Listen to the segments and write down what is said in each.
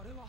あれは。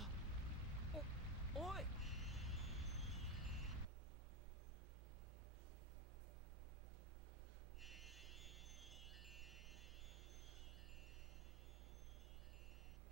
おおい。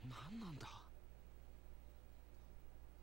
何なんだ。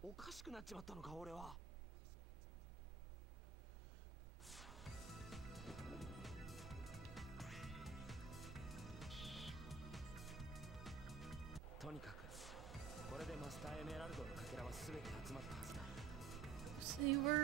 おかしくなっちまったのか俺は。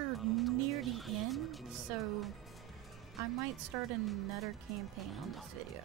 We're near the end, so I might start another campaign on this video.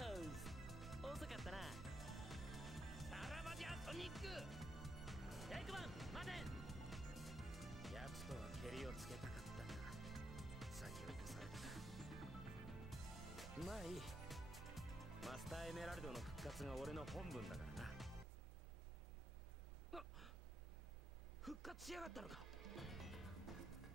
コーズ遅かったな。さらばじゃソニックエクマン待て奴とは蹴りをつけたかったが先を越されたまあいい。マスターエメラルドの復活が俺の本分だからな。あ復活しやがったのか。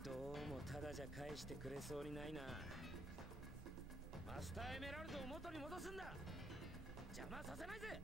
どうもただじゃ返してくれそうにないなマスターエメラルドを元に戻すんだ邪魔させないぜ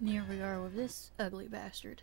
And here we are with this ugly bastard.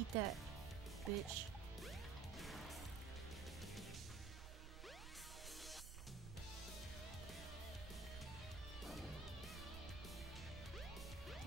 Eat that, bitch.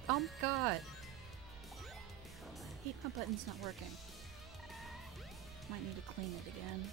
Oh my god! Hate my button's not working. Might need to clean it again.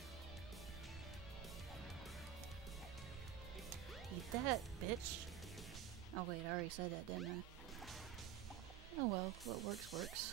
Eat that, bitch! Oh wait, I already said that, didn't I? Oh well, what works works.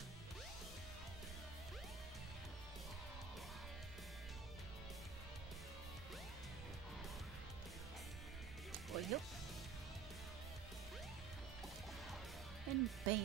and bam.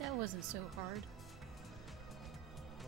That wasn't so hard.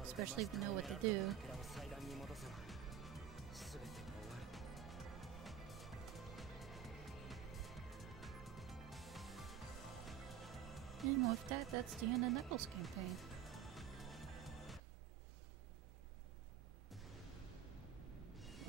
Especially if you know what to do. That, that's the of Knuckles' campaign.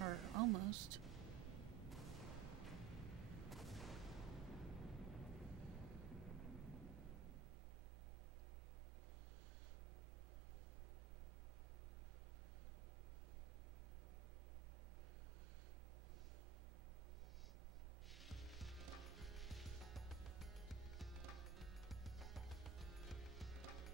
Or almost.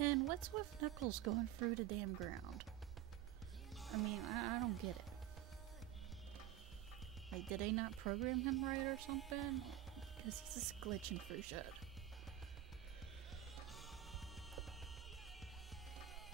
And what's with Knuckles going through the damn ground? I mean, I, I don't get it. Like, did they not program him right or something? Because he's just glitching through shit.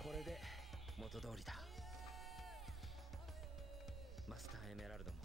これで元通りだマスターエメラルドも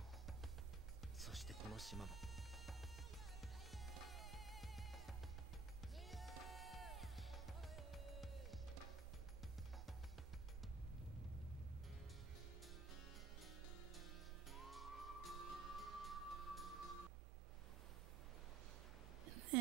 そしてこの島も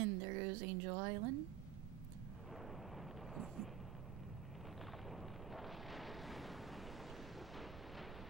And there goes Angel Island.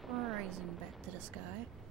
Rising back to the sky.「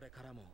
これからも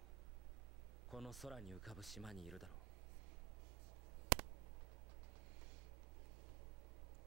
この空に浮かぶ島にいるだろ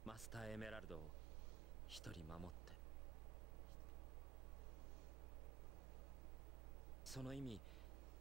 う。マスターエメラルドを一人守って。その意味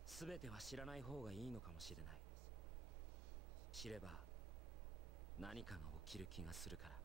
全ては知らない方がいいのかもしれない。知れば何かが起きる気がするから。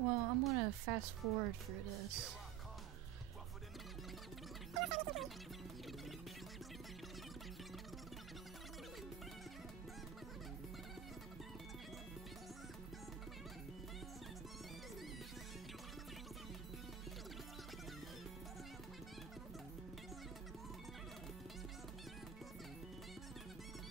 Well, I'm gonna fast forward through this.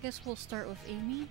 I guess we'll start with Amy.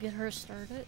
Get her started.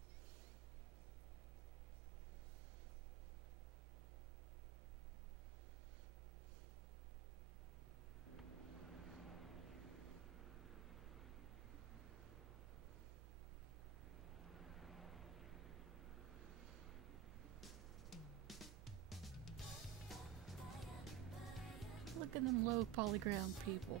At them low polygram people.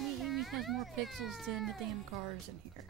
Me, has more pixels than the damn cars in here.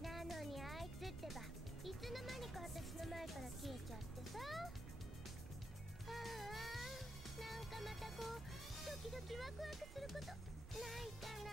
なのにあいつってばいつの間にか私の前から消えちゃってさ。ああなんかまたこう時々ワクワクすることないかな。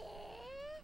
え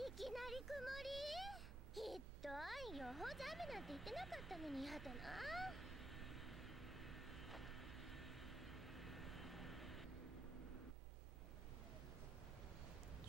ー、いきなり曇り？ひどいよ。ほざめなんて言ってなかったのにやだな。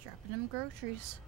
Dropping them groceries.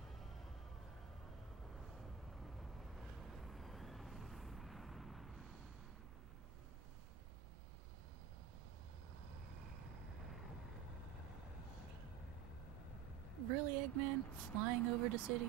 Really, Eggman? Flying over the city?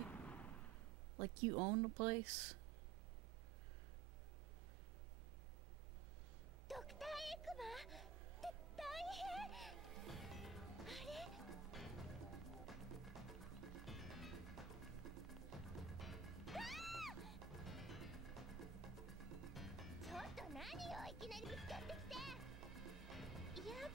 Like you own the place?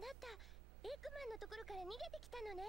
なたエッグマンのところから逃げてきたのね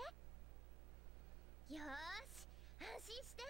よし安心して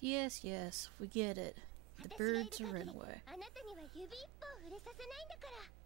Yes, yes, we get it. The birds are in way. あなたには指一本触れさせないんだから。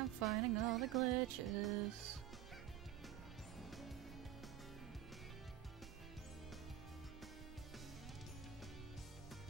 I'm finding all the glitches.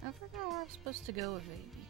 I forgot where I'm supposed to go with Amy.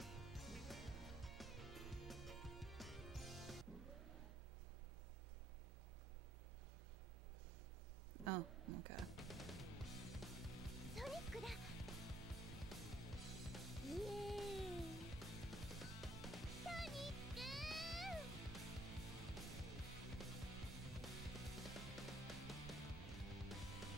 Oh, okay.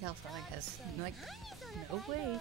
like how Frog has like no way.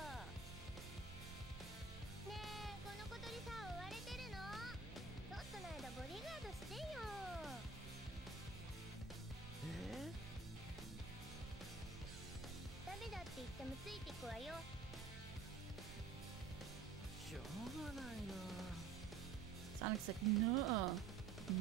Sonic's like, no,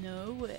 no way.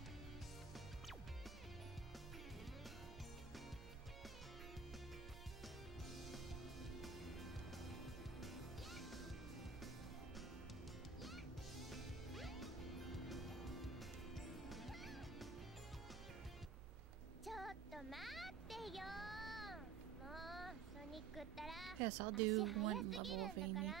Yes, I'll do one level of Amy.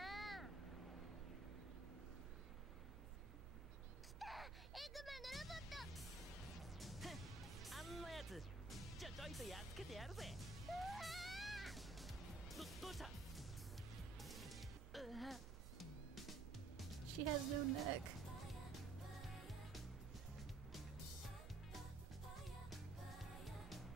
She has no neck.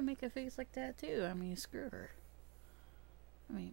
Make a face like that too. I mean, screw her. I mean,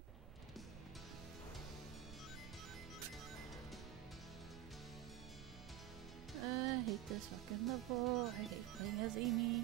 I hate this fucking level. I hate playing as Amy.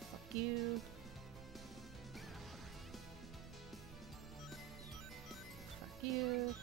Fuck you. Fuck you.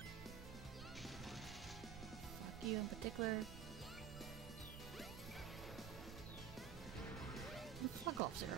Fuck you in particular. Zero.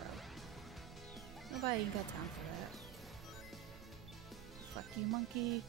Nobody got time for that. Fuck you, monkey.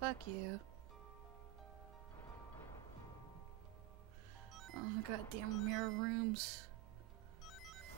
Fuck you. Goddamn mirror rooms.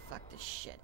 Fuck this shit.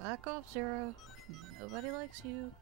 Fuck off, Zero. Nobody likes you.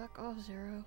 Fuck off, Zero.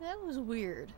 That was weird.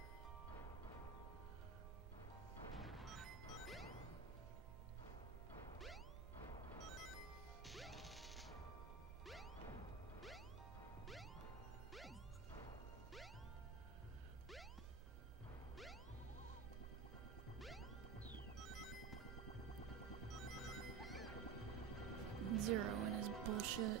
Zero in his bullshit.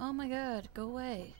Oh my god, go away.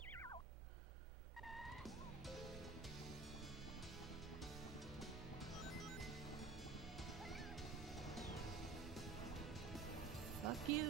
Fuck you.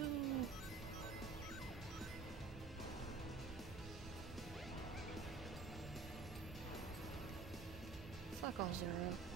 Fuck all Zero.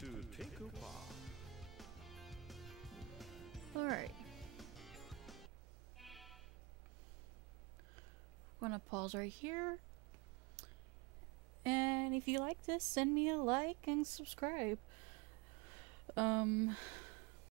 To. Alright. I'm gonna pause right here. And if you like this, send me a like and subscribe. Um,